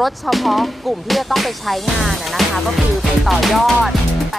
รถเฉพาะกลุ่มที่จะต้องไปใช้งานนะคะ ก็คือไปต่อยอดไป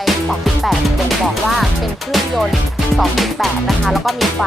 2.8บ่งบอกว่าเป็นเครื่องยนต์ 2.8 นะคะ แล้วก็มีไฟ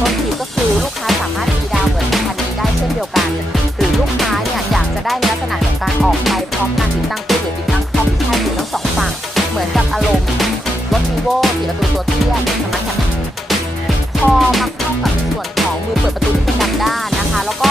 ต้นทีก็คือลูกค้าสามารถมีดาวเหมือนคันนี้ได้เช่นเดียวกัน หรือลูกค้าเนี่ยอยากจะได้ในลักษณะของการออกไปพร้อมการติดตั้งตู้หรือติดตั้งคอมที่ใช่อยู่ทั้งสองฝั่ง เหมือนกับอารมณ์รถวีโว่สีประตูตัวเตี้ยสามารถแข่งพอมาเข้ากับในส่วนของมือเปิดประตูที่เป็นดำด้านนะคะ แล้วก็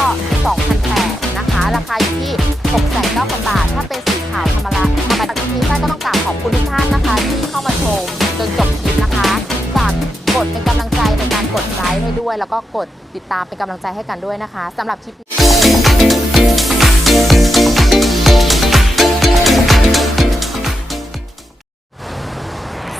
2,008 นะคะ ราคาอยู่ที่ 6,900บาท ถ้าเป็นสีขาวธรรมดาธรรมดาที่นี้ก็ต้องกราบขอบคุณทุกท่านนะคะ ที่เข้ามาชมจนจบคลิปนะคะฝากกดเป็นกำลังใจในการกดไลค์ให้ด้วย แล้วก็กดติดตามเป็นกำลังใจให้กันด้วยนะคะสำหรับคลิป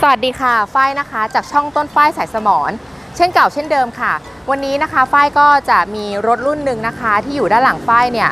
สวัสดีค่ะ ฝ้ายนะคะ จากช่องต้นฝ้ายสายสมอนเช่นเก่าเช่นเดิมค่ะ วันนี้นะคะฝ้ายก็จะมีรถรุ่นหนึ่งนะคะ ที่อยู่ด้านหลังฝ้ายเนี่ย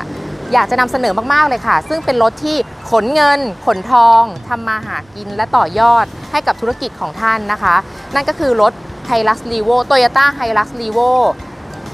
อยากจะนำเสนอมากๆเลยค่ะ ซึ่งเป็นรถที่ขนเงิน ขนทองทำมาหากินและต่อยอดให้กับธุรกิจของท่านนะคะ นั่นก็คือรถ h i l u x r e v o Toyota h i l u x r e v o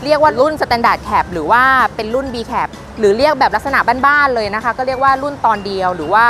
เรียกว่ารุ่น Standard Cab หรือว่าเป็นรุ่น B Cab หรือเรียกแบบลักษณะบ้านๆเลยนะคะ ก็เรียกว่ารุ่นตอนเดียวหรือว่า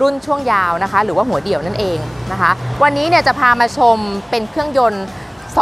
รุ่นช่วงยาวนะคะ หรือว่าหัวเดี่ยวนั่นเองนะคะ วันนี้เนี่ยจะพามาชมเป็นเครื่องยนต์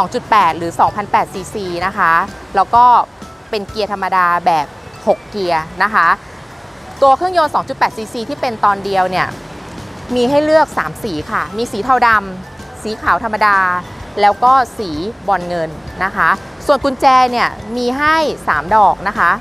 2.8 หรือ 2,008ซีซีนะคะ แล้วก็เป็นเกียร์ธรรมดาแบบ 6 เกียร์นะคะ ตัวเครื่องยนต์ 2.8 ซีซีที่เป็นตอนเดียวเนี่ย มีให้เลือก 3 สีค่ะ มีสีเทาดำ สีขาวธรรมดา แล้วก็สีบอลเงินนะคะ ส่วนกุญแจเนี่ยมีให้ 3 ดอกนะคะ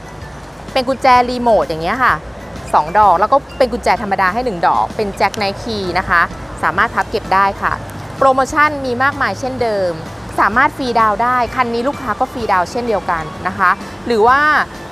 เป็นกุญแจรีโมทอย่างเงี้ยค่ะ 2 ดอก แล้วก็เป็นกุญแจธรรมดาให้ 1 ดอก เป็นแจ็คไนคีนะคะ สามารถพับเก็บได้ค่ะ โปรโมชั่นมีมากมายเช่นเดิม สามารถฟรีดาวได้ คันนี้ลูกค้าก็ฟรีดาวเช่นเดียวกันนะคะ หรือว่า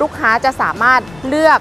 ลูกค้าจะสามารถเลือก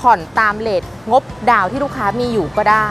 ผ่อนตามเลทงบดาวที่ลูกค้ามีอยู่ก็ได้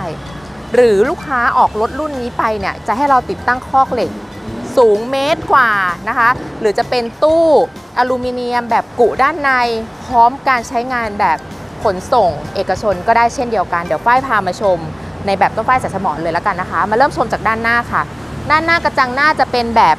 หรือลูกค้าออกรถรุ่นนี้ไปเนี่ยจะให้เราติดตั้งคอกเหล็กสูงเมตรกว่านะคะ หรือจะเป็นตู้อลูมิเนียมแบบกุด้านในพร้อมการใช้งานแบบขนส่งเอกชนก็ได้เช่นเดียวกัน เดี๋ยวฝ้ายพามาชม ในแบบต้นฝ้ายสายสมอนเลยแล้วกันนะคะ มาเริ่มชมจากด้านหน้าค่ะ ด้านหน้ากระจังหน้าจะเป็นแบบ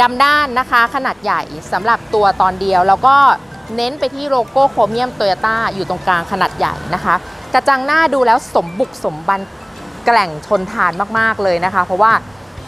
ดำด้านนะคะ ขนาดใหญ่สำหรับตัวตอนเดียว แล้วก็เน้นไปที่โลโก้โครเมียมโตโยต้าอยู่ตรงกลางขนาดใหญ่นะคะ กระจังหน้าดูแล้วสมบุกสมบันแกล่งทนทานมากๆเลยนะคะ เพราะว่า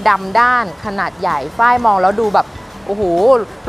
ดำด้านขนาดใหญ่ฝ้ายมองแล้วดูแบบโอ้โห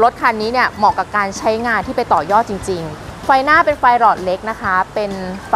รถคันนี้เนี่ยเหมาะกับการใช้งานที่ไปต่อยอดจริง ๆ ไฟหน้าเป็นไฟหลอดเล็กนะคะ เป็นไฟ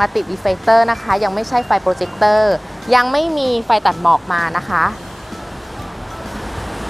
มาติดรีเฟกเตอร์นะคะ ยังไม่ใช่ไฟโปรเจคเตอร์ยังไม่มีไฟตัดหมอกมานะคะ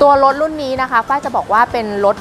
ตัวรถรุ่นนี้นะคะฝ้ายจะบอกว่าเป็นรถ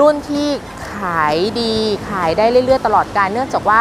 รุ่นที่ขายดีขายได้เรื่อยๆ ตลอดการเนื่องจากว่า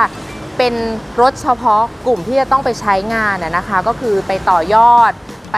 เป็นรถเฉพาะกลุ่มที่จะต้องไปใช้งานนะนะคะ ก็คือไปต่อยอด ไป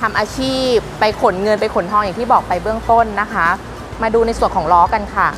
ทำอาชีพ ไปขนเงินไปขนทองอย่างที่บอกไปเบื้องต้นนะคะ มาดูในส่วนของล้อกันค่ะ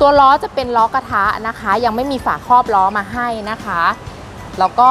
ตัวล้อจะเป็นล้อกระทะนะคะ ยังไม่มีฝาครอบล้อมาให้นะคะ แล้วก็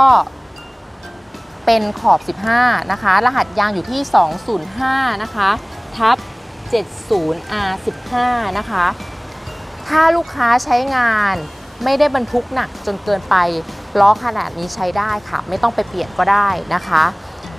เป็นขอบ 15 นะคะ รหัสยางอยู่ที่ 205 นะคะ ทับ 70R15 นะคะ ถ้าลูกค้าใช้งานไม่ได้บรรทุกหนักจนเกินไปล้อขนาดนี้ใช้ได้ค่ะ ไม่ต้องไปเปลี่ยนก็ได้นะคะ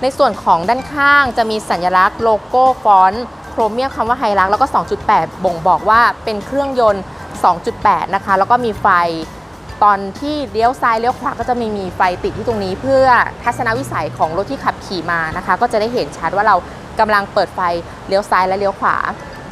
ในส่วนของด้านข้างจะมีสัญลักษณ์โลโก้ฟอนต์โครเมียมคำว่าไฮรักแล้วก็ 2.8 บ่งบอกว่าเป็นเครื่องยนต์ 2.8 นะคะ แล้วก็มีไฟตอนที่เลี้ยวซ้ายเลี้ยวขวาก็จะมีมีไฟติดที่ตรงนี้ เพื่อทัศนวิสัยของรถที่ขับขี่มานะคะ ก็จะได้เห็นชัดว่าเรา กำลังเปิดไฟเลี้ยวซ้ายและเลี้ยวขวา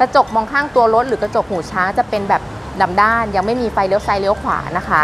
กระจกมองข้างตัวรถหรือกระจกหูช้างจะเป็นแบบดำด้าน ยังไม่มีไฟเลี้ยวซ้ายเลี้ยวขวานะคะ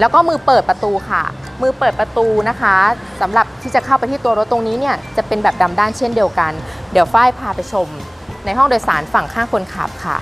แล้วก็มือเปิดประตูค่ะ มือเปิดประตูนะคะสำหรับที่จะเข้าไปที่ตัวรถตรงนี้เนี่ยจะเป็นแบบดำด้านเช่นเดียวกัน เดี๋ยวฝ้ายพาไปชม ในห้องโดยสารฝั่งข้างคนขับค่ะ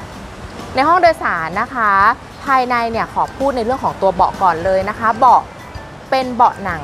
ในห้องโดยสารนะคะ ภายในเนี่ยขอพูดในเรื่องของตัวเบาะก่อนเลยนะคะ เบาะเป็นเบาะหนัง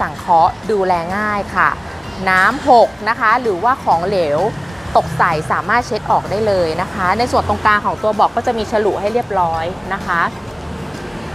สังเคราะห์ดูแลง่ายค่ะ น้ำหกนะคะ หรือว่าของเหลวตกใส่สามารถเช็ดออกได้เลยนะคะ ในส่วนตรงกลางของตัวบาะก็จะมีฉลุให้เรียบร้อยนะคะ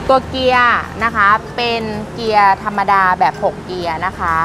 ตัวเกียร์นะคะเป็นเกียร์ธรรมดาแบบ 6 เกียร์นะคะ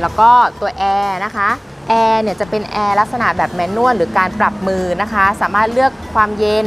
แล้วก็ตัวแอร์นะคะแอร์เนี่ยจะเป็นแอร์ลักษณะแบบแมนนวลหรือการปรับมือนะคะ สามารถเลือกความเย็น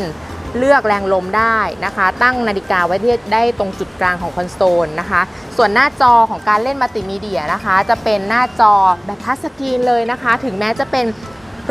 เลือกแรงลมได้นะคะ ตั้งนาฬิกาไว้ที่ได้ตรงจุดกลางของคอนโซลนะคะ ส่วนหน้าจอของการเล่นมัลติมีเดียนะคะ จะเป็นหน้าจอแบบทัชสกรีนเลยนะคะ ถึงแม้จะเป็น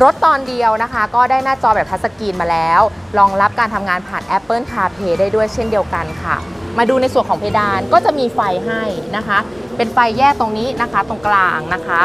รถตอนเดียวนะคะ ก็ได้หน้าจอแบบทัชสกรีนมาแล้ว รองรับการทำงานผ่าน Apple CarPlay ได้ด้วยเช่นเดียวกันค่ะ มาดูในส่วนของเพดานก็จะมีไฟให้นะคะ เป็นไฟแยกตรงนี้นะคะตรงกลางนะคะ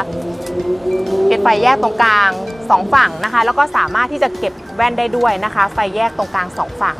เป็นไฟแยกตรงกลาง สองฝั่งนะคะ แล้วก็สามารถที่จะเก็บแว่นได้ด้วยนะคะ ไฟแยกตรงกลางสองฝั่ง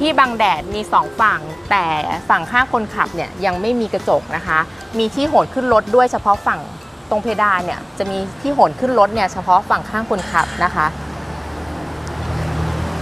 ที่บังแดดมีสองฝั่ง แต่ฝั่งข้างคนขับเนี่ยยังไม่มีกระจกนะคะ มีที่โหนขึ้นรถด้วยเฉพาะฝั่งตรงเพดานเนี่ยจะมีที่โหนขึ้นรถเนี่ยเฉพาะฝั่งข้างคนขับนะคะ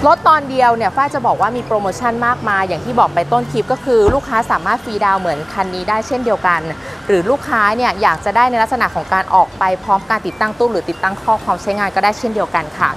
รถตอนเดียวเนี่ยฝ้าจะบอกว่ามีโปรโมชั่นมากมายอย่างที่บอกไปต้นคลิปก็คือลูกค้าสามารถฟรีดาวเหมือนคันนี้ได้เช่นเดียวกัน หรือลูกค้าเนี่ยอยากจะได้ในลักษณะของการออกไปพร้อมการติดตั้งตู้หรือติดตั้งข้อความใช้งานก็ได้เช่นเดียวกันค่ะ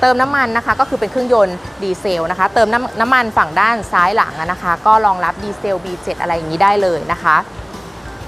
เติมน้ำมันนะคะก็คือเป็นเครื่องยนต์ดีเซลนะคะ เติมน้ำน้ำมันฝั่งด้านซ้ายหลังนะคะ ก็รองรับดีเซล B7 อะไรอย่างนี้ได้เลยนะคะ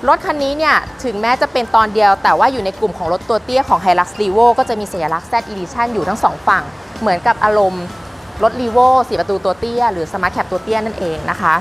รถคันนี้เนี่ยถึงแม้จะเป็นตอนเดียว แต่ว่าอยู่ในกลุ่มของรถตัวเตี้ยของ Hilux r e v o ก็จะมีสัญลักษณ์ Z Edition อยู่ทั้งสองฝั่ง เหมือนกับอารมณ์ รถ r e v o สีประตูตัวเตี้ย หรือ Smart Cap ตัวเตี้ยนั่นเองนะคะ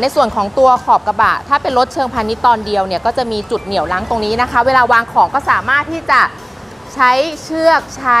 ในส่วนของตัวขอบกระบะ ถ้าเป็นรถเชิงพาณิชย์ตอนเดียวเนี่ยก็จะมีจุดเหนี่ยวรั้งตรงนี้นะคะ เวลาวางของก็สามารถที่จะใช้เชือกใช้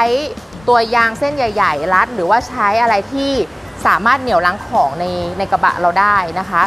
ตัวยางเส้นใหญ่ ๆ รัด หรือว่าใช้อะไรที่สามารถเหนี่ยวรั้งของในในกระบะเราได้นะคะ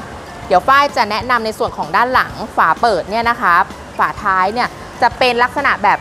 เดี๋ยวฝ้ายจะแนะนำในส่วนของด้านหลังฝาเปิดเนี่ยนะคะฝาท้ายเนี่ยจะเป็นลักษณะแบบ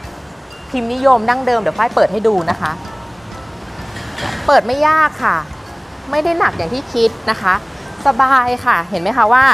พิมพ์นิยมดั้งเดิมเดี๋ยวฝ้ายเปิดให้ดูนะคะ เปิดไม่ยากค่ะ ไม่ได้หนักอย่างที่คิดนะคะ สบายค่ะ เห็นไหมคะว่า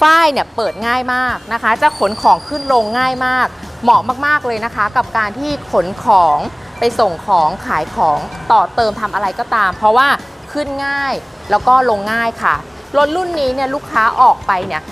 ฝ้ายเนี่ยเปิดง่ายมากนะคะ จะขนของขึ้นลงง่ายมาก เหมาะมากๆเลยนะคะ กับการที่ขนของไปส่งของขายของต่อเติมทำอะไรก็ตาม เพราะว่าขึ้นง่ายแล้วก็ลงง่ายค่ะรถรุ่นนี้เนี่ยลูกค้าออกไปเนี่ย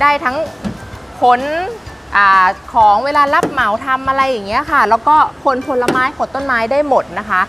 ได้ทั้งขนอของเวลารับเหมาทำอะไรอย่างเงี้ยค่ะ แล้วก็ขนผลไม้ขนต้นไม้ได้หมดนะคะ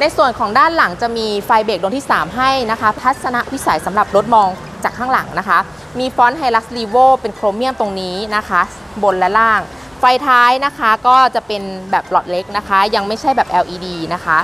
ในส่วนของด้านหลังจะมีไฟเบรกดวงที่ 3 ให้นะคะทัศนวิสัยสำหรับรถมองจากข้างหลังนะคะ มีฟอนต์ไฮลักซ์รีโวเป็นโครเมียมตรงนี้นะคะ บนและล่าง ไฟท้ายนะคะก็จะเป็นแบบหลอดเล็กนะคะ ยังไม่ใช่แบบ LED นะคะ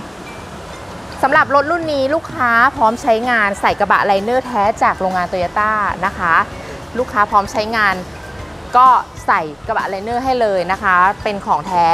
สำหรับรถรุ่นนี้ลูกค้าพร้อมใช้งานใส่กระบะไลเนอร์แท้จากโรงงานโตโยต้านะคะ ลูกค้าพร้อมใช้งานก็ใส่กระบะไลเนอร์ให้เลยนะคะ เป็นของแท้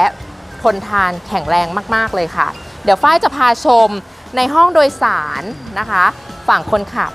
ทนทานแข็งแรงมาก ๆ เลยค่ะ เดี๋ยวฝ้ายจะพาชมในห้องโดยสารนะคะ ฝั่งคนขับ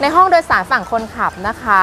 ในห้องโดยสารฝั่งคนขับนะคะ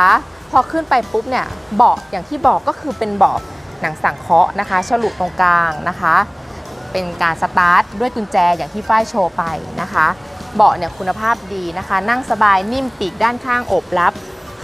พอขึ้นไปปุ๊บเนี่ยเบาะอย่างที่บอกก็คือเป็นเบาะหนังสังเคราะห์นะคะฉลุตรงกลางนะคะ เป็นการสตาร์ทด้วยกุญแจอย่างที่ฝ้ายโชว์ไปนะคะ เบาะเนี่ยคุณภาพดีนะคะ นั่งสบายนิ่มปีกด้านข้างอบรับ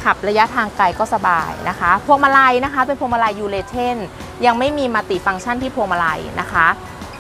ขับระยะทางไกลก็สบายนะคะ พวงมาลัยนะคะ เป็นพวงมาลัยยูเลเทนยังไม่มีมัลติฟังก์ชันที่พวงมาลัยนะคะ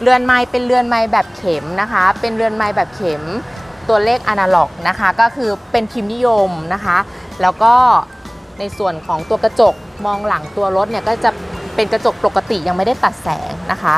เรือนไม้เป็นเรือนไม้แบบเข็มนะคะ เป็นเรือนไม้แบบเข็มตัวเลขอนาล็อกนะคะ ก็คือเป็นพิมพ์นิยมนะคะ แล้วก็ในส่วนของตัวกระจกมองหลังตัวรถเนี่ยก็จะเป็นกระจกปกติยังไม่ได้ตัดแสงนะคะ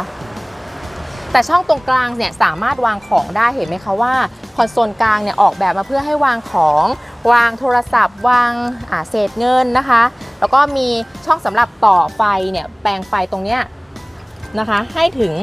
แต่ช่องตรงกลางเนี่ยสามารถวางของได้เห็นไหมคะว่าคอนโซลกลางเนี่ยออกแบบมาเพื่อให้วางของวางโทรศัพท์ วางเศษเงินนะคะ แล้วก็มีช่องสำหรับต่อไฟเนี่ยแปลงไฟตรงเนี้ยนะคะ ให้ถึง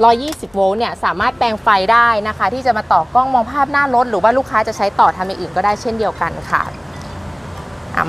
120 โวลต์เนี่ยสามารถแปลงไฟได้นะคะ ที่จะมาต่อกล้องมองภาพหน้ารถหรือว่าลูกค้าจะใช้ต่อทำอย่างอื่นก็ได้เช่นเดียวกันค่ะ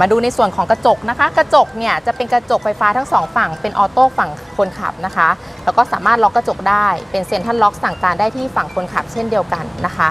มาดูในส่วนของกระจกนะคะ กระจกเนี่ยจะเป็นกระจกไฟฟ้าทั้งสองฝั่งเป็นออโต้ฝั่งคนขับนะคะ แล้วก็สามารถล็อกกระจกได้เป็นเซ็นทรัลล็อกสั่งการได้ที่ฝั่งคนขับเช่นเดียวกันนะคะ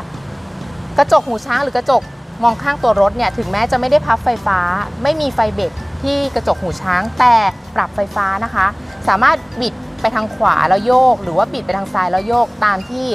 กระจกหูช้างหรือกระจกมองข้างตัวรถเนี่ยถึงแม้จะไม่ได้พับไฟฟ้า ไม่มีไฟเบรกที่กระจกหูช้างแต่ปรับไฟฟ้านะคะ สามารถบิด ไปทางขวาแล้วโยก หรือว่าบิดไปทางซ้ายแล้วโยกตามที่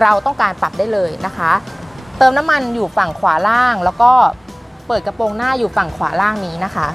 เราต้องการปรับได้เลยนะคะ เติมน้ำมันอยู่ฝั่งขวาล่าง แล้วก็เปิดกระโปรงหน้าอยู่ฝั่งขวาล่างนี้นะคะ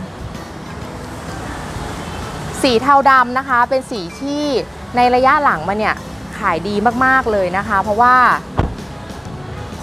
สีเทาดำนะคะเป็นสีที่ในระยะหลังมาเนี่ยขายดีมากๆเลยนะคะ เพราะว่า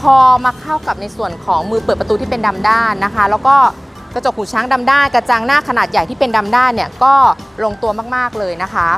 พอมาเข้ากับในส่วนของมือเปิดประตูที่เป็นดำด้านนะคะ แล้วก็กระจกหูช้างดำด้าน กระจังหน้าขนาดใหญ่ที่เป็นดำด้านเนี่ยก็ลงตัวมากๆเลยนะคะ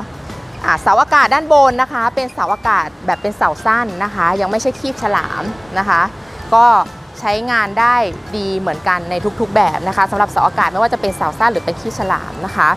เสาอากาศด้านบนนะคะ เป็นเสาอากาศแบบเป็นเสาสั้นนะคะ ยังไม่ใช่คีบฉลามนะคะ ก็ใช้งานได้ดีเหมือนกันในทุกๆแบบนะคะสำหรับเสาอากาศไม่ว่าจะเป็นเสาสั้นหรือเป็นคีบฉลามนะคะ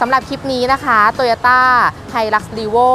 สำหรับคลิปนี้นะคะ Toyota Hilux Revo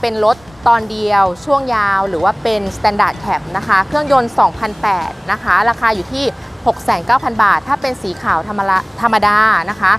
เป็นรถตอนเดียวช่วงยาวหรือว่าเป็น Standard Cab นะคะ เครื่องยนต์ 2008 นะคะ ราคาอยู่ที่ 69,000 บาท ถ้าเป็นสีขาวธรรมละธรรมดานะคะ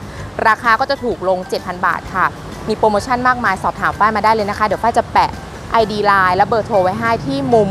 ราคาก็จะถูกลง 7,000 บาทค่ะ มีโปรโมชั่นมากมายสอบถามฝ้ายมาได้เลยนะคะ เดี๋ยวฝ้ายจะแปะ ID Line และเบอร์โทรไว้ให้ที่มุม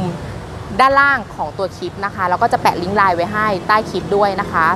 ด้านล่างของตัวคลิปนะคะแล้วก็จะแปะลิงก์ไลน์ไว้ให้ใต้คลิปด้วยนะคะ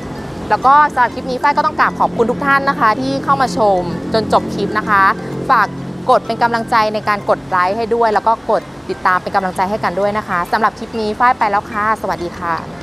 แล้วก็สำหรับคลิปนี้ฝ้ายก็ต้องกราบขอบคุณทุกท่านนะคะ ที่เข้ามาชมจนจบคลิปนะคะ ฝากกดเป็นกำลังใจในการกดไลค์ให้ด้วย แล้วก็กดติดตามเป็นกำลังใจให้กันด้วยนะคะสำหรับคลิปนี้ฝ้ายไปแล้วค่ะ สวัสดีค่ะ